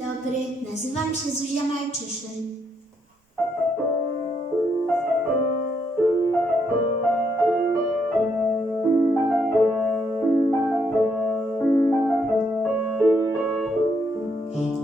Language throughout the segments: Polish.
dobry, nazywam się Zuzia Malczyszyn.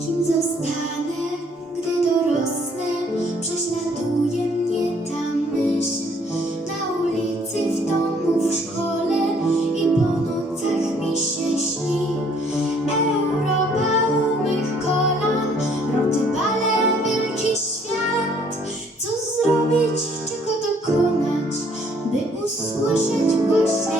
Kim zostanę, gdy dorosnę, prześladuję.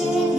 see.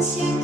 天。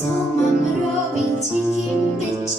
Розумом робить тільки бич.